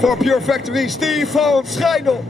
Voor Pure Factory, Stefan Schijndel.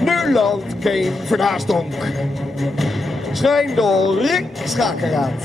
Nuland, Kane Verdaastonk. Schijndel, Rick Schakeraad.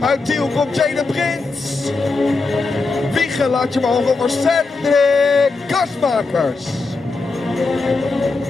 Uit Tiel komt Jane Prins. Wiegen laat je maar horen voor.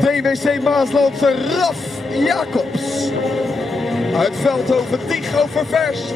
DWC Maaslandse Raf Jacobs. Uit Veldhoven Tigo Ververst.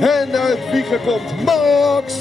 En uit Wiegen komt Max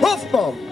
Hofman.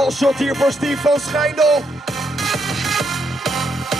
Holshot hier voor Steve van Schijndel.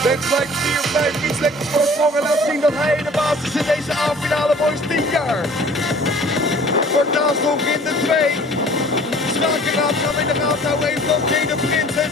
Gelijk 4-5 iets lekker voorsprong en laat zien dat hij in de basis is in deze A-finale boys 10 jaar. Ook in de 2. Schakeraad gaan we in de gaten houden. Heeft nog Jade Prins en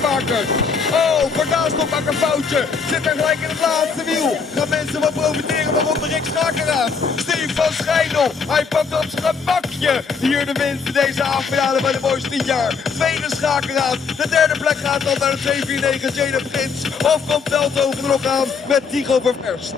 Karsmakers. Oh, Verdaastok maakt een foutje. Zit er gelijk in het laatste wiel. Gaan mensen wel profiteren, waaronder Rick Schakeraad. Steve van Schijndel. Hij pakt op zijn gemakje. Hier de winst in deze A-finale bij de boys 10 jaar. Tweede Schakeraad. De derde plek gaat dan naar de 249 Jade Prins. Of komt Veldhoven er nog aan met Tigo Ververst.